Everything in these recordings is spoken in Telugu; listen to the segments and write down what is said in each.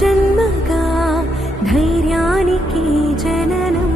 జన్మగా ధైర్యానికి జననం.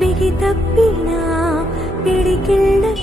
బిగి తప్పిన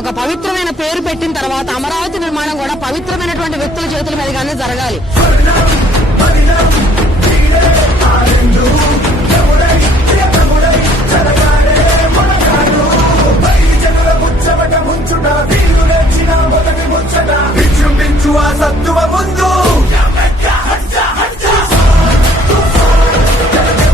ఒక పవిత్రమైన పేరు పెట్టిన తర్వాత అమరావతి నిర్మాణం కూడా పవిత్రమైనటువంటి వ్యక్తుల చేతుల మీదుగానే జరగాలి.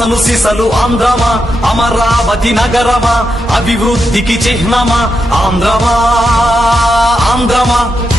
అసలు సిసలు ఆంధ్రమా? అమరావతి నగరమా? అభివృద్ధికి చిహ్నమా? ఆంధ్రమా? ఆంధ్రమా?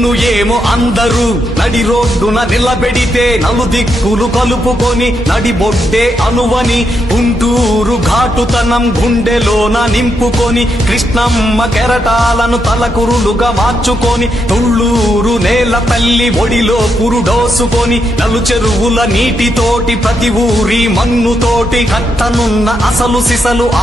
నిన్ను ఏమో అందరూ. నడి రోడ్డున నిలబెడితే నలుదిక్కులు కలుపుకొని నడిబొడ్డే అనువని. గుంటూరు ఘాటుతనం గుండెలోన నింపుకొని కృష్ణమ్మ కెరటాలను తలకురులుగా మార్చుకొని. తుళ్ళూరు నేల తల్లి ఒడిలో కురుడోసుకొని నలు చెరువుల నీటితోటి ప్రతి ఊరి మన్నుతోటి కట్టనున్న అసలు సిసలు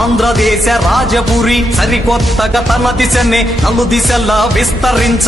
ఆంధ్రదేశ రాజపురి సరికొత్తగా తన దిశనే నలు దిశలా విస్తరించ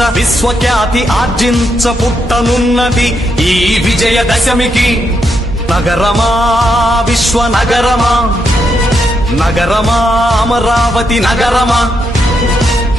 విశ్వఖ్యాతి ఆర్జించ పుట్టనున్నది ఈ విజయ దశమికి. నగరమా విశ్వ నగరమా నగరమా అమరావతి నగరమా?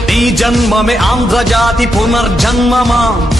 నీ జన్మమే ఆంధ్రజాతి పునర్జన్మమా?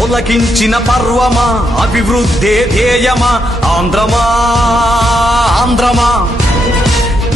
పులకించిన పర్వమా? అభివృద్ధే ధ్యేయమా? ఆంధ్రమా ఆంధ్రమా?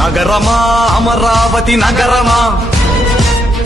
నగరమా అమరావతి నగరమా?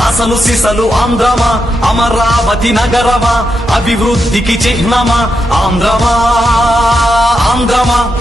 అసలు సిసలు ఆంధ్రమా? అమరావతి నగరమా? అభివృద్ధికి చిహ్నమా? ఆంధ్రమా? ఆంధ్రమా?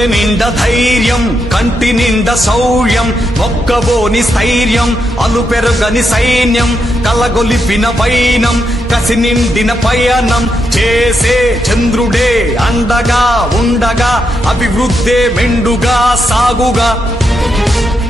గుండె నిండా ధైర్యం కంటి నిండా శౌర్యం ఒక్కబోని స్థైర్యం అలుపెరుగని సైన్యం కలగొలిపిన వైనం కసి నిండిన పయనం చేసే చంద్రుడే అండగా ఉండగా అభివృద్ధే మెండుగా సాగుగా.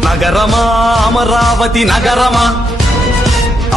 నగరమా అమరావతి నగరమా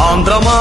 ఆంధ్రమా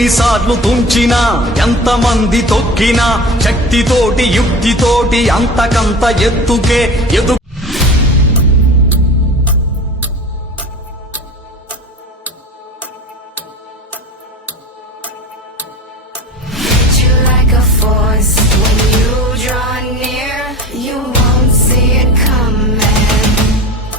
ఎన్నిసార్లు తుంచినా ఎంతమంది తొక్కినా శక్తితోటి యుక్తితోటి అంతకంత ఎత్తుకే ఎదు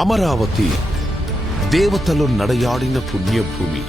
అమరావతి దేవతలు నడయాడిన పుణ్యభూమి.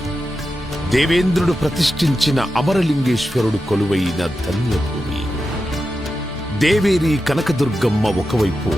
దేవేంద్రుడు ప్రతిష్ఠించిన అమరలింగేశ్వరుడు కొలువైన ధన్యభూమి. దేవేరి కనకదుర్గమ్మ ఒకవైపు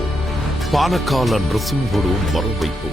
పానకాల నృసింహుడు మరోవైపు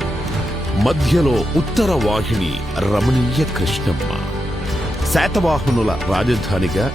మధ్యలో ఉత్తర వాహిని రమణీయ కృష్ణమ్మ. శాతవాహనుల రాజధానిగా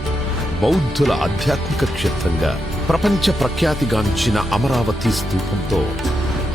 బౌద్ధుల ఆధ్యాత్మిక క్షేత్రంగా ప్రపంచ ప్రఖ్యాతిగాంచిన అమరావతి స్తూపంతో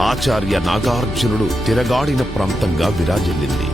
ఆచార్య నాగార్జునుడు తిరగాడిన ప్రాంతంగా విరాజిల్లింది.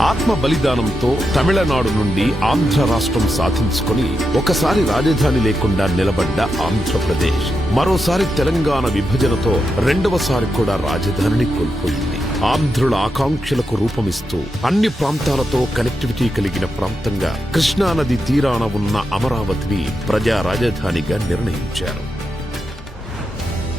ఆత్మ బలిదానంతో తమిళనాడు నుండి ఆంధ్ర రాష్ట్రం సాధించుకొని ఒకసారి రాజధాని లేకుండా నిలబడ్డ ఆంధ్రప్రదేశ్. మరోసారి తెలంగాణ విభజనతో రెండవసారి కూడా రాజధానిని కోల్పోయింది. ఆంధ్రుల ఆకాంక్షలకు రూపమిస్తూ అన్ని ప్రాంతాలతో కనెక్టివిటీ కలిగిన ప్రాంతంగా కృష్ణానది తీరాన ఉన్న అమరావతిని ప్రజా రాజధానిగా నిర్ణయించారు.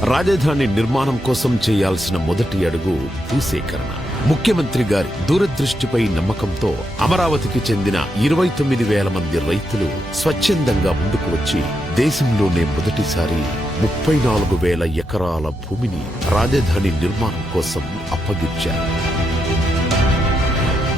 రాజధాని నిర్మాణం కోసం చేయాల్సిన మొదటి అడుగు భూసేకరణ. ముఖ్యమంత్రి గారి దూరదృష్టిపై నమ్మకంతో అమరావతికి చెందిన ఇరవై తొమ్మిది వేల మంది రైతులు స్వచ్ఛందంగా ముందుకు వచ్చి దేశంలోనే మొదటిసారి ముప్పై నాలుగు వేల ఎకరాల భూమిని రాజధాని నిర్మాణం కోసం అప్పగించారు.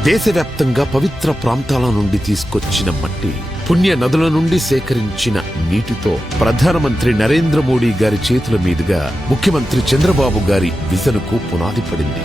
దేశవ్యాప్తంగా పవిత్ర ప్రాంతాల నుండి తీసుకొచ్చిన మట్టి పుణ్య నదుల నుండి సేకరించిన నీటితో ప్రధానమంత్రి నరేంద్ర మోడీ గారి చేతుల మీదుగా ముఖ్యమంత్రి చంద్రబాబు గారి విజనకు పునాది పడింది.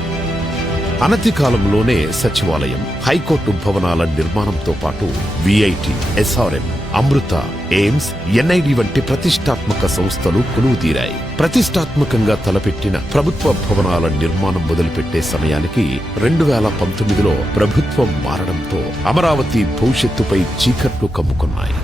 అనతి కాలంలోనే సచివాలయం హైకోర్టు భవనాల నిర్మాణంతో పాటు VIT SRM Amrita AIIMS NID వంటి ప్రతిష్టాత్మక సంస్థలు కొలువుతీరాయి ప్రతిష్టాత్మకంగా తలపెట్టిన ప్రభుత్వ భవనాల నిర్మాణం మొదలుపెట్టే సమయానికి రెండు వేల పంతొమ్మిదిలో ప్రభుత్వం మారడంతో అమరావతి భవిష్యత్తుపై చీకట్లు కమ్ముకున్నాయి.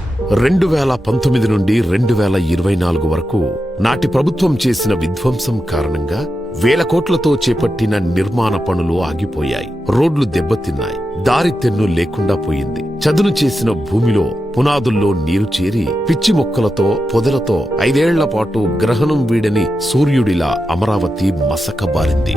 రెండు వేల పంతొమ్మిది నుండి రెండు వేల ఇరవై నాలుగు వరకు నాటి ప్రభుత్వం చేసిన విధ్వంసం కారణంగా వేల కోట్లతో చేపట్టిన నిర్మాణ పనులు ఆగిపోయాయి. రోడ్లు దెబ్బతిన్నాయి. దారి తెన్ను లేకుండా పోయింది. చదును చేసిన భూమిలో పునాదుల్లో నీరు చేరి పిచ్చి మొక్కలతో పొదలతో ఐదేళ్ళ పాటు గ్రహణం వీడని సూర్యుడిలా అమరావతి మసకబారింది.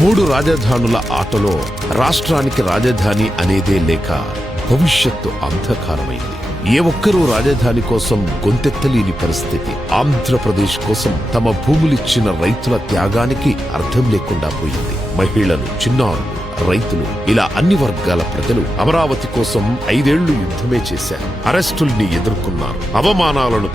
మూడు రాజధానుల ఆటలో రాష్ట్రానికి రాజధాని అనేదే లేక భవిష్యత్తు అంధకారమైంది. ఏ ఒక్కరూ రాజధాని కోసం గొంతెత్తలేని పరిస్థితి. ఆంధ్రప్రదేశ్ కోసం తమ భూములిచ్చిన రైతుల త్యాగానికి అర్థం లేకుండా పోయింది. మహిళలు చిన్నారులు రైతులు ఇలా అన్ని వర్గాల ప్రజలు అమరావతి కోసం ఐదేళ్ళు యుద్ధమే చేశారు. అరెస్టుల్ని ఎదుర్కొన్నారు అవమానాలను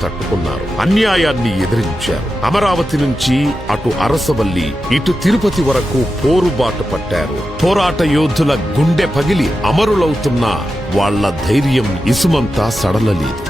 తట్టుకున్నారు అన్యాయాన్ని ఎదిరించారు. అమరావతి నుంచి అటు అరసవల్లి ఇటు తిరుపతి వరకు పోరుబాటు పట్టారు. పోరాట యోధుల గుండె పగిలి అమరులవుతున్న వాళ్ళ ధైర్యం ఇసుమంతా సడలలేదు.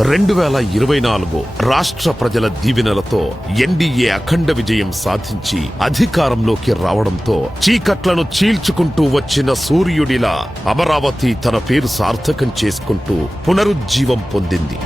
రెండు వేల ఇరవై నాలుగు రాష్ట్ర ప్రజల దీవెనలతో ఎన్డీఏ అఖండ విజయం సాధించి అధికారంలోకి రావడంతో చీకట్లను చీల్చుకుంటూ వచ్చిన సూర్యుడిలా అమరావతి తన పేరు సార్థకం చేసుకుంటూ పునరుజ్జీవం పొందింది.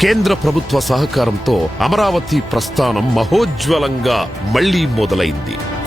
కేంద్ర ప్రభుత్వ సహకారంతో అమరావతి ప్రస్థానం మహోజ్వలంగా మళ్ళీ మొదలైంది.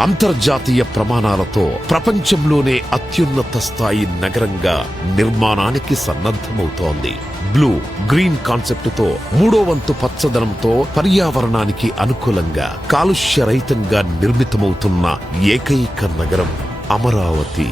అంతర్జాతీయ ప్రమాణాలతో ప్రపంచంలోనే అత్యున్నత స్థాయి నగరంగా నిర్మాణానికి సన్నద్ధమవుతోంది. బ్లూ గ్రీన్ కాన్సెప్టుతో మూడో వంతు పచ్చదనంతో పర్యావరణానికి అనుకూలంగా కాలుష్య రహితంగా నిర్మితమవుతున్న ఏకైక నగరం అమరావతి.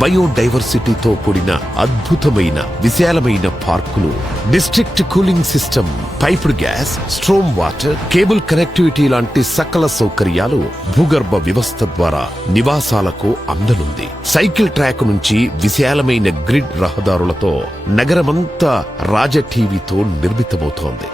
బయోడైవర్సిటీతో కూడిన అద్భుతమైన విశాలమైన పార్కులు. District cooling system piped gas storm water cable connectivity లాంటి సకల సౌకర్యాలు భూగర్భ వ్యవస్థ ద్వారా నివాసాలకు అందనుంది. సైకిల్ ట్రాక్ నుంచి విశాలమైన గ్రిడ్ రహదారులతో నగరమంతా రాజ టీవీతో నిర్మితమవుతోంది.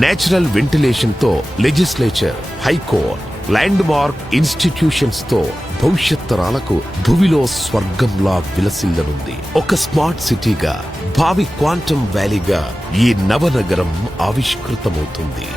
నేచురల్ వెంటిలేషన్తో లెజిస్లేచర్ హైకోర్ట్ ల్యాండ్ మార్క్ ఇన్స్టిట్యూషన్స్తో భవిష్యత్ తరాలకు భూమిలో స్వర్గంలా విలసిల్లనుంది. ఒక స్మార్ట్ సిటీగా భావి క్వాంటమ్ వ్యాలీగా ఈ నవనగరం ఆవిష్కృతమవుతుంది.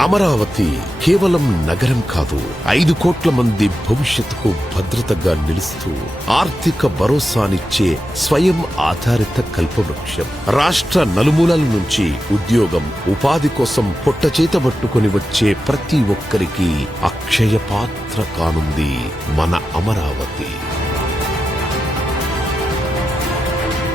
అమరావతి కేవలం నగరం కాదు ఐదు కోట్ల మంది భవిష్యత్తుకు భద్రతగా నిలుస్తూ ఆర్థిక భరోసానిచ్చే స్వయం ఆధారిత కల్పవృక్షం. రాష్ట్ర నలుమూలల నుంచి ఉద్యోగం ఉపాధి కోసం పొట్ట చేత పట్టుకుని వచ్చే ప్రతి ఒక్కరికి అక్షయ పాత్ర కానుంది మన అమరావతి.